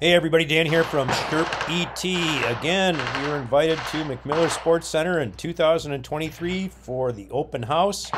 Hey everybody, Dan here from Sherp ET. Again, we were invited to McMiller Sports Center in 2023 for the open house.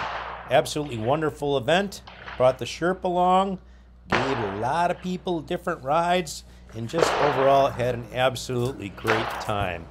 Absolutely wonderful event. Brought the Sherp along, gave a lot of people different rides, and just overall had an absolutely great time.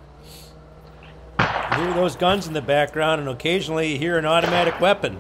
You hear those guns in the background, and occasionally you hear an automatic weapon.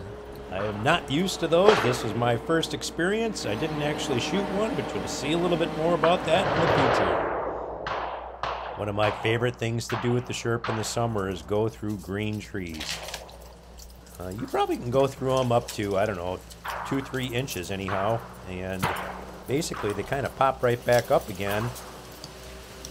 I am not used to those. This was my first experience. I didn't actually shoot one, but you'll see a little bit more about that in the future. One of my favorite things to do with the Sherp in the summer is go through green trees. Uh, you probably can go through them up to, I don't know, two, three inches anyhow. And basically they kind of pop right back up again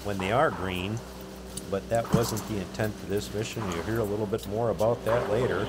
when they are green. But that wasn't the intent of this mission. You'll hear a little bit more about that later.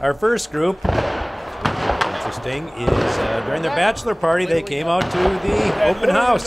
Our first group, interesting, is uh, during their bachelor party, they came out to the open house,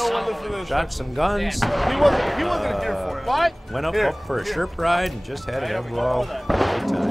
shot some guns, He wasn't, he wasn't here for it. What? went up, up for a Sherp ride, and just had an overall great time.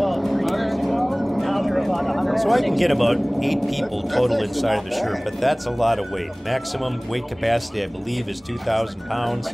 So I can get about eight people total inside of the Sherp, but that's a lot of weight. Maximum weight capacity, I believe, is 2,000 pounds.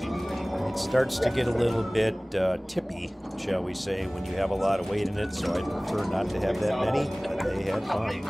It starts to get a little bit uh, tippy, shall we say, when you have a lot of weight in it, so I'd prefer not to have that many, but they had fun.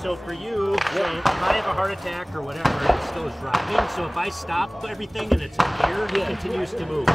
So for you, so if I have a heart attack or whatever, it still is driving. So if I stop everything and it's here, it continues to move.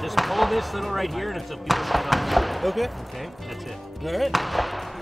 Just pull this little right here and it's a people shut off. Okay. Okay, that's it. All right.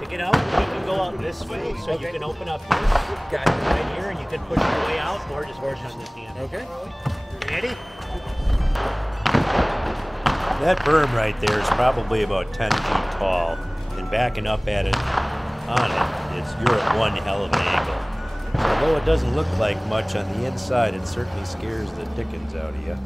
To get out, you can go out this way, so you can open up this Got it. right here and you can push your way out or just push on this hand. Okay. Ready? That berm right there is probably about 10 feet tall, and backing up at it on it, it's you're at one hell of an angle. Although it doesn't look like much on the inside, it certainly scares the dickens out of you.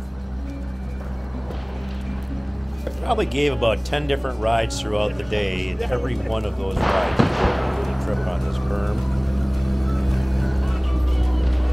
I probably gave about 10 different rides throughout the day, and every one of those rides was a little trip on this berm.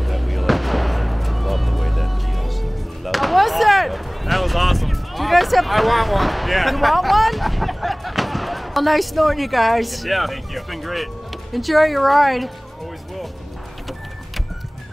That wheel up, love the way that feels. Love How was it? That was awesome. Do you guys have? I want one. Yeah. You want one? well, nice knowing you guys. Yeah, thank you. It's been great. Enjoy your ride. Always will.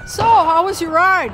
So, how was your ride?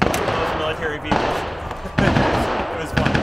Those military vehicles. it was fun.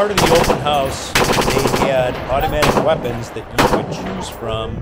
Part of the open house, they had automatic weapons that you could choose from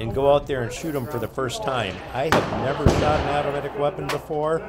and go out there and shoot them for the first time. I have never shot an automatic weapon before,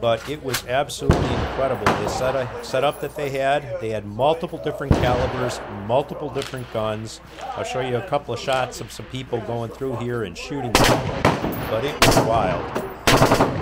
but it was absolutely incredible. The set setup that they had, they had multiple different calibers, multiple different guns. I'll show you a couple of shots of some people going through here and shooting but it was wild.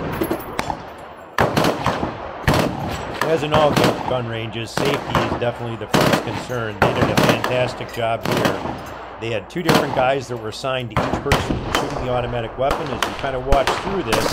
As in all gun, ranges, safety is definitely the first concern. They did a fantastic job here. They had two different guys that were assigned to each person shooting the automatic weapon. As you kind of watch through this,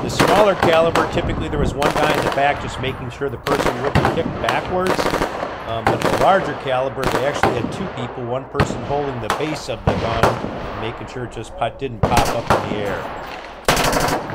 the smaller caliber, typically there was one guy in the back just making sure the person wouldn't kick backwards. Um, but the larger caliber, they actually had two people, one person holding the base of the gun, making sure it just didn't pop up in the air.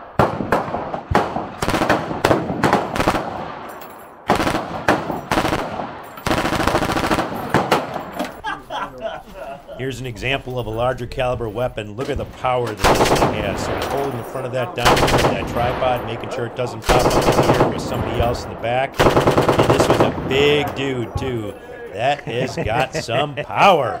Here's an example of a larger caliber weapon. Look at the power that this thing has. So he's holding the front of that down with that tripod, making sure it doesn't pop up in the air with somebody else in the back. And this was a big dude too. That has got some power.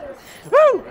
Woo!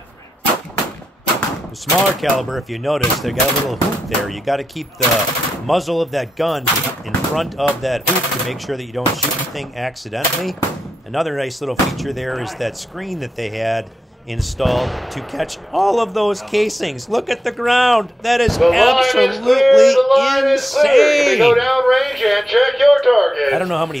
The smaller caliber, if you notice, they got a little hoop there. You got to keep the muzzle of that gun in front of that hoop to make sure that you don't shoot anything accidentally. Another nice little feature there is that screen that they had installed to catch all of those casings. Look at the ground. That is The line is clear. absolutely The line is clear. You may go insane. downrange and check your target. I don't know how many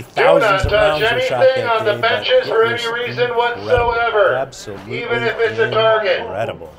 thousands not of rounds were shot anything that on day, the benches for any reason incredible. whatsoever. Absolutely Even if it's a target. Incredible.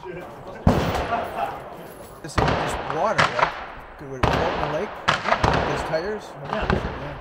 This is just water, right? Could we float in the lake? Yeah. There's tires? Yeah.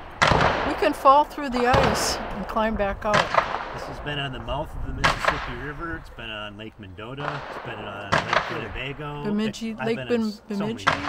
We can fall through the ice and climb back out. This is been on the mouth of the Mississippi River. It's been on Lake Mendota. It's been on Lake Winnebago. Bemidji- It- Lake been Bem- on s- so many Bemidji? things.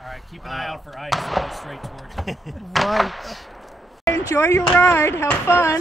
All right, keep an eye out for ice. Go straight towards it. Right. Enjoy your ride. Have fun.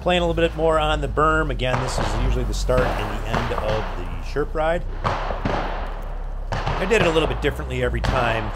Playing a little bit more on the berm. Again, this is usually the start and the end of the Sherp ride. I did it a little bit differently every time.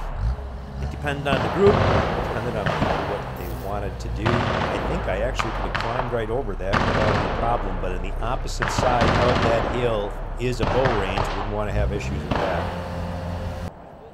It depended on the group, depended on what they wanted to do. I think I actually could have climbed right over that without any problem, but on the opposite side of that hill is a bow range. Wouldn't want to have issues with that.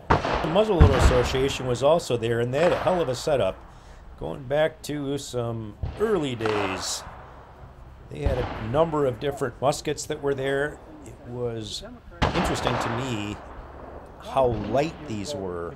The Muzzleloader Association was also there, and they had a hell of a setup. Going back to some early days, they had a number of different muskets that were there. It was interesting to me how light these were.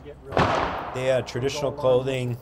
They had traditional clothing,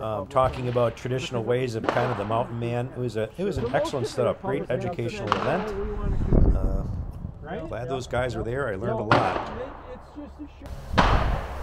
um, talking about traditional ways of kind of the mountain man. It was a it was an excellent setup, great educational event. Uh, glad those guys were there. I learned a lot.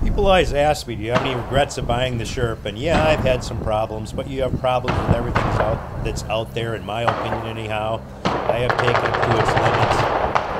People always ask me, "Do you have any regrets of buying the Sherp?" And yeah, I've had some problems, but you have problems with everything that's out, that's out there, in my opinion, anyhow. I have taken it to its limits.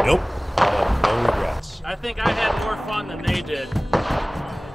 Nope, I have no regrets. I think I had more fun than they did.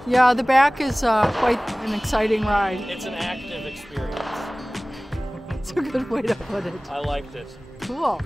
Yeah, the back is uh, quite an exciting ride. It's an active experience. It's a good way to put it. I liked it. Cool.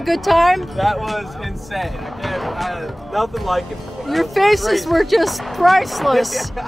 A good time? That was insane. I can't, I, nothing like it. before. Your faces great. were just priceless.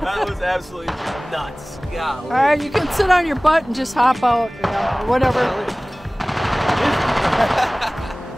That was absolutely nuts. Yeah. All right, you can sit on your butt and just hop out, you know, or whatever.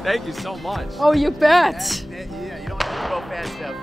Thank you so much. Oh, you bet. Yeah, you don't have to go fast to have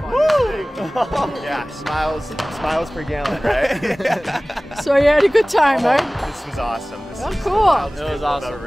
fun. yeah, smiles, smiles per gallon, right? So you had a good time, oh, right? this was awesome. This Oh, cool. the wildest It was trip I've awesome.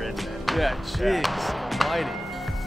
Ever ridden, man. Yeah, jeez almighty.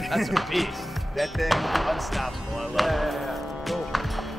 That's a beast. That thing, unstoppable. I love it. Cool.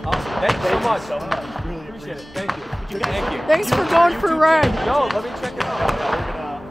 Awesome. Thank you so much. So much. Really Appreciate it. Thank you. Thank you. Thanks for going for a ride. Yo, let me check it out.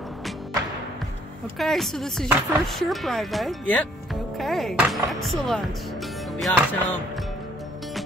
Okay, so this is your first Sherp ride, right? Yep, Okay, excellent. it'll be awesome.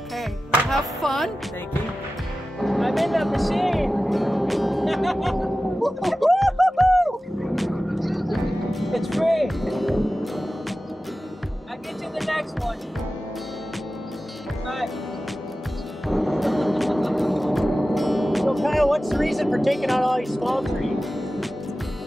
Okay, well, have fun. Thank you. I'm in the machine. it's free. I'll get you the next one. Bye. So Kyle, what's the reason for taking out all these small trees?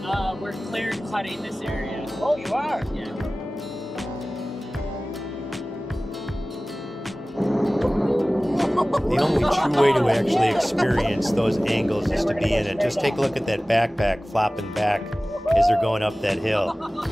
Uh, we're clear cutting this area. Oh, you are. Yeah. The only true way to actually experience those angles is to be in it. Just take a look at that backpack flopping back as they're going up that hill.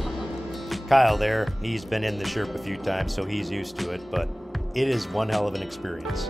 Kyle there, he's been in the Sherp a few times, so he's used to it, but it is one hell of an experience.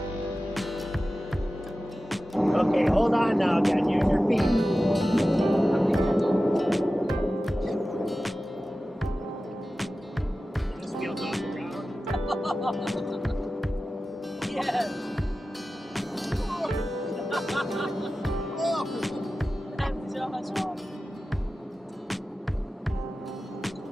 Okay, hold on now. Got use your feet.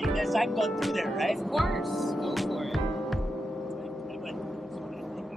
You're this, I can go through there, right? Of course. Go for it. I went through this one, I think I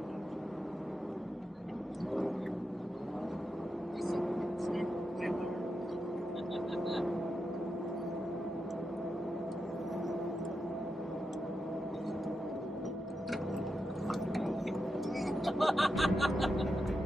got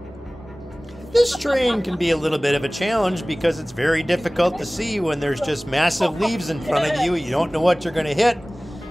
This train can be a little bit of a challenge because it's very difficult to see when there's just massive leaves in front of you. You don't know what you're going to hit.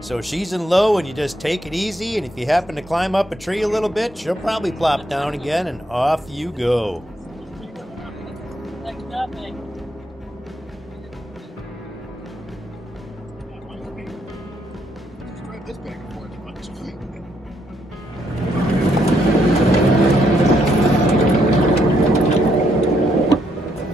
So she's in low and you just take it easy. And if you happen to climb up a tree a little bit, she'll probably plop down again and off you go.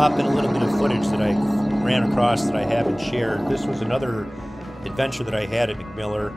Plop in a little bit of footage that I ran across that I haven't shared. This was another adventure that I had at McMiller,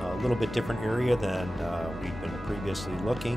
a little bit different area than uh, we've been previously looking.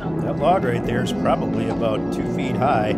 That log right there is probably about two feet high.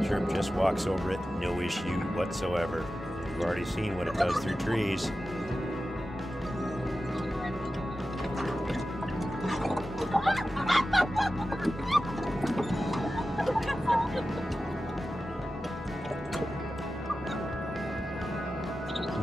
Sherp just walks over it, no issue whatsoever. You've already seen what it does through trees.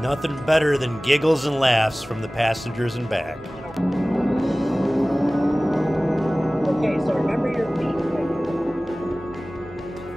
Nothing better than giggles and laughs from the passengers and back. Okay, so remember your feet.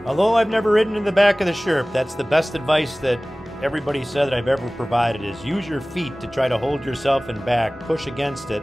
Although I've never ridden in the back of the Sherp, that's the best advice that everybody said that I've ever provided is use your feet to try to hold yourself in back, push against it,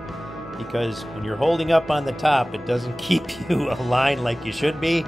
because when you're holding up on the top, it doesn't keep you aligned like you should be.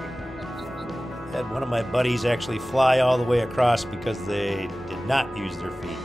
Had one of my buddies actually fly all the way across because they did not use their feet.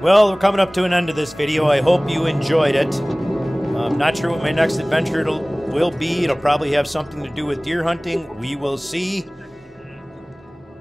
Well, we're coming up to an end of this video. I hope you enjoyed it. I'm not sure what my next adventure will be. It'll probably have something to do with deer hunting. We will see.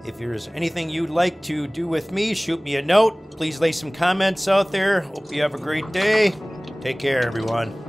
If there's anything you'd like to do with me, shoot me a note. Please lay some comments out there. Hope you have a great day. Take care, everyone.